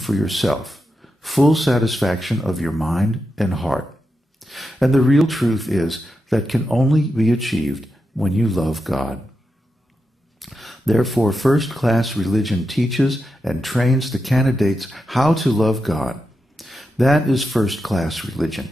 for yourself, full satisfaction of your mind and heart. And the real truth is that can only be achieved when you love God. Therefore, first class religion teaches and trains the candidates how to love God. That is first class religion.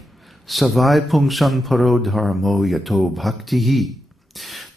Savai pungsang paro dharmo yato bhaktihi.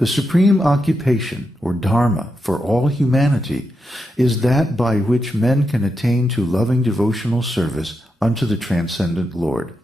The supreme occupation, or dharma, for all humanity is that by which men can attain to loving devotional service unto the transcendent Lord.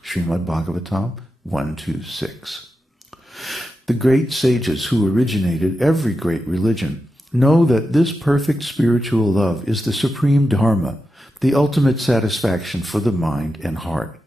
Srimad Bhagavatam 126. The great sages who originated every great religion know that this perfect spiritual love is the supreme dharma, the ultimate satisfaction for the mind and heart.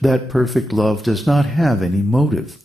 That perfect love does not have any motive.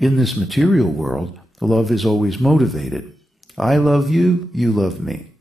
In this material world, love is always motivated. I love you, you love me.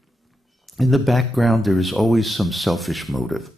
In the background, there is always some selfish motive.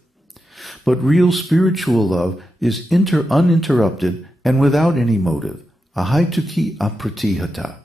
But real spiritual love is inter- uninterrupted and without any motive. Ahaituki apratihata.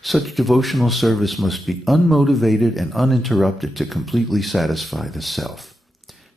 Such devotional service must be unmotivated and uninterrupted to completely satisfy the self.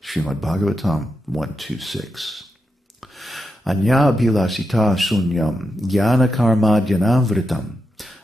Srimad Bhagavatam 126. Anya bhilasita sunyam jnana karma dhyanavritam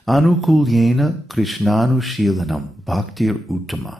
anukulyena krishnanushilanam bhaktir uttama.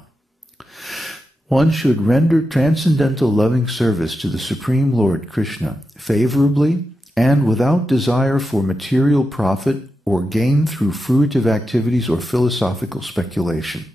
One should render transcendental loving service to the Supreme Lord Krishna favorably and without desire for material profit or gain through fruitive activities or philosophical speculation.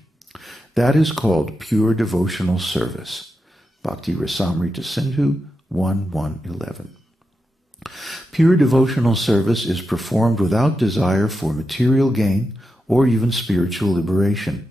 That is called pure devotional service. Bhakti Rasamrita Sindhu 1 1 11. Pure devotional service is performed without desire for material gain or even spiritual liberation.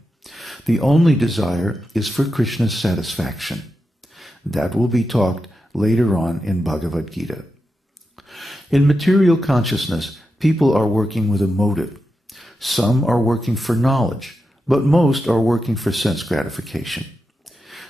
The only desire is for Krishna's satisfaction. That will be talked later on in Bhagavad Gita. In material consciousness, people are working with a motive. Some are working for knowledge, but most are working for sense gratification.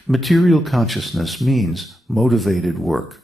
Material consciousness means motivated work.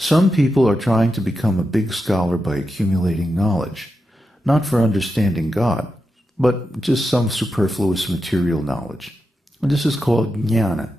Some people are trying to become a big scholar by accumulating knowledge, not for understanding God, but just some superfluous material knowledge. This is called jnana.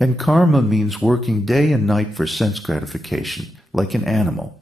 And karma means working day and night for sense gratification, like an animal.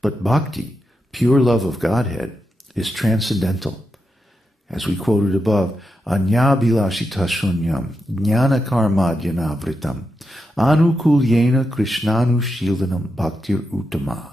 But bhakti, pure love of Godhead, is transcendental. As we quoted above, Anyabhilashita shunyam, jnana karma dhyanavritam, anukulyena krishnanu shildanam bhaktir uttama.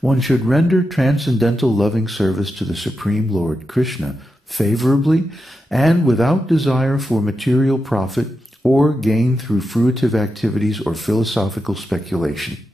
One should render transcendental loving service to the Supreme Lord Krishna favorably and without desire for material profit or gain through fruitive activities or philosophical speculation.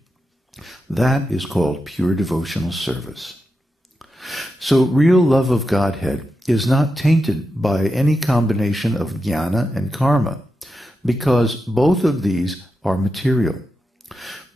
That is called pure devotional service. So real love of Godhead is not tainted by any combination of jnana and karma, because both of these are material.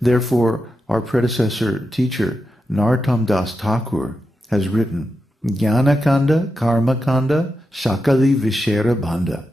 Therefore, our predecessor teacher, Narottam Das Thakur, has written Jnana Kanda, Karma Kanda, Sakali Vishera Banda.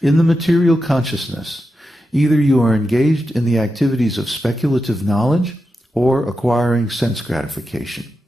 In the material consciousness, either you are engaged in the activities of speculative knowledge or acquiring sense gratification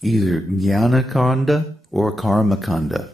either jnana kanda or karma kanda.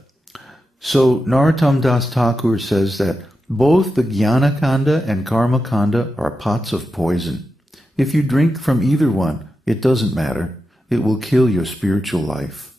So Narottam Das Thakur says that both the jnana kanda and karma kanda are pots of poison. If you drink from either one, it doesn't matter. It will kill your spiritual life.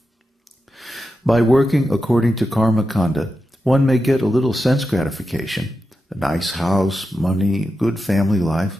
By working according to karma kanda, one may get a little sense gratification, a nice house, money, good family life.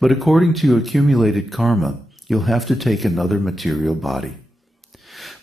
But according to accumulated karma, you'll have to take another material body.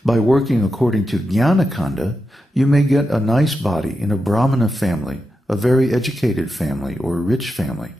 By working according to Jnanakanda, you may get a nice body in a Brahmana family, a very educated family, or a rich family.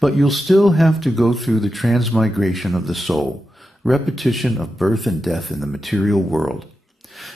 But you'll still have to go through the transmigration of the soul, repetition of birth and death in the material world.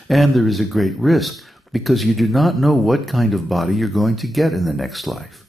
And there is a great risk because you do not know what kind of body you're going to get in the next life.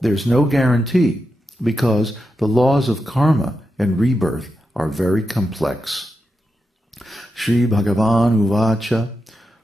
There's no guarantee because the laws of karma and rebirth are very complex. Sri Bhagavan Uvacha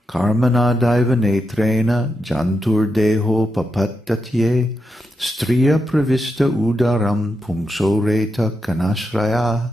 Karmana Daiva Netrena Jantur Deho Papatatye Striya Pravista Udaram Pumsoreta Kanashraya.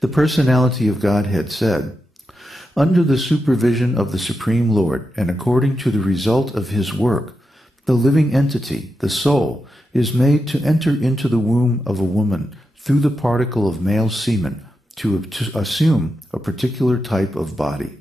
The personality of Godhead said, Under the supervision of the Supreme Lord and according to the result of his work, The living entity, the soul, is made to enter into the womb of a woman through the particle of male semen to, assume a particular type of body.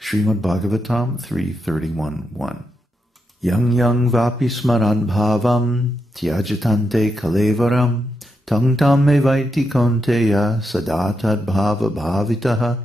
Srimad Bhagavatam 3.31.1 Yang yang vapi smaran bhavam tyajatante kalevaram tang tam vaiti konteya sadatad bhava bhavitaha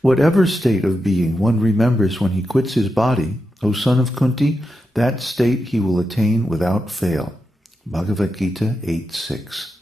Whatever state of being one remembers when he quits his body, O son of Kunti, that state he will attain without fail. Bhagavad Gita 8.6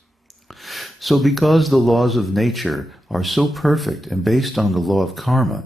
So because the laws of nature are so perfect and based on the law of karma,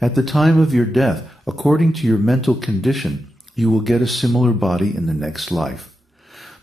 at the time of your death, according to your mental condition, you will get a similar body in the next life.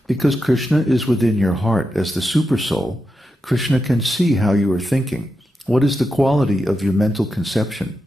Because Krishna is within your heart as the supersoul, Krishna can see how you are thinking what is the quality of your mental conception?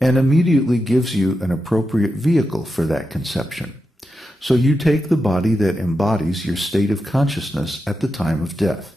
And immediately gives you an appropriate vehicle for that conception. So you take the body that embodies your state of consciousness at the time of death.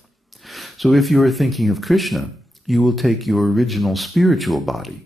So if you are thinking of Krishna, you will take your original spiritual body.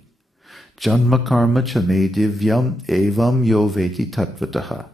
Janma karma chame divyam evam yo veti tatvataha.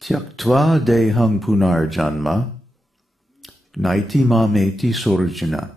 Tyaktva dehang punar janma naiti mameti sorjuna.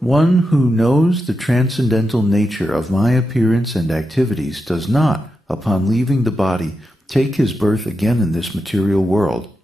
One who knows the transcendental nature of my appearance and activities does not, upon leaving the body, take his birth again in this material world,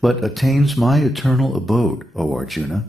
but attains my eternal abode, O Arjuna.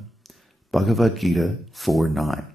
Bhagavad Gita 4 9.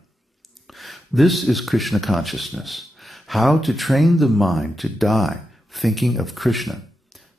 This is Krishna consciousness. How to train the mind to die thinking of Krishna.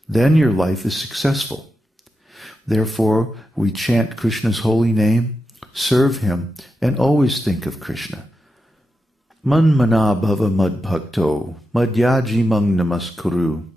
Then your life is successful. Therefore, we chant Krishna's holy name serve him, and always think of Krishna. Man mana bhava madbhakto, madhyaji mang namaskuru.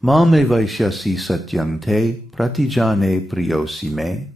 Mame vaishyasi satyang te, pratijane priyosi me.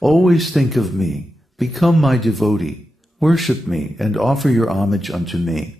Always think of me, become my devotee, worship me, and offer your homage unto me.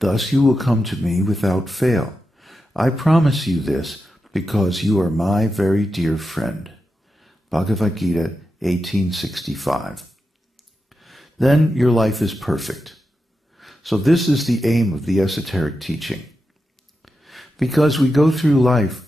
Thus you will come to me without fail. I promise you this, because you are my very dear friend. Bhagavad Gita 1865. Then your life is perfect. So this is the aim of the esoteric teaching. Because we go through life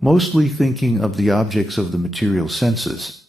mostly thinking of the objects of the material senses.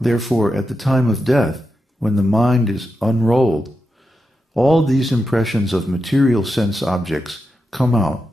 Therefore, at the time of death, when the mind is unrolled, all these impressions of material sense objects come out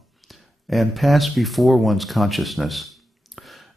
and pass before one's consciousness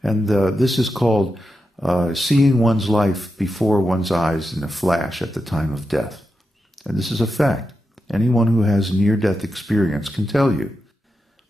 and uh, this is called uh, seeing one's life before one's eyes in a flash at the time of death. And this is a fact. Anyone who has near death experience can tell you.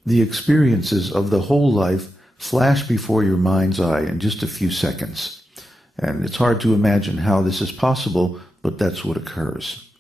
The experiences of the whole life flash before your mind's eye in just a few seconds. And it's hard to imagine how this is possible, but that's what occurs.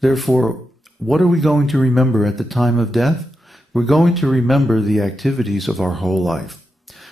Therefore, what are we going to remember at the time of death? We're going to remember the activities of our whole life.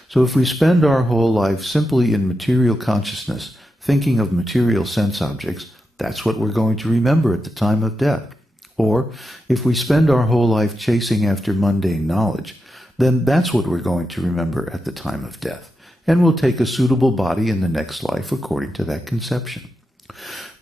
So if we spend our whole life simply in material consciousness, thinking of material sense objects, that's what we're going to remember at the time of death. Or if we spend our whole life chasing after mundane knowledge, then that's what we're going to remember at the time of death. And we'll take a suitable body in the next life according to that conception.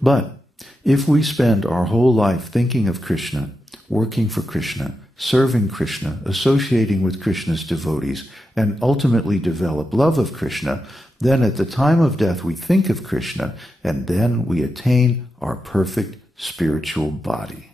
But if we spend our whole life thinking of Krishna, working for Krishna, serving Krishna, associating with Krishna's devotees, and ultimately develop love of Krishna, then at the time of death we think of Krishna, and then we attain our perfect spiritual body.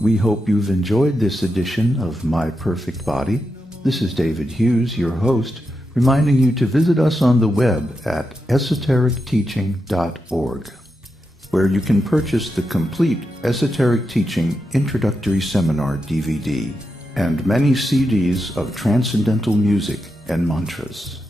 We hope you've enjoyed this edition of My Perfect Body. This is David Hughes, your host, reminding you to visit us on the web at esotericteaching.org, where you can purchase the complete Esoteric Teaching Introductory Seminar DVD and many CDs of transcendental music and mantras.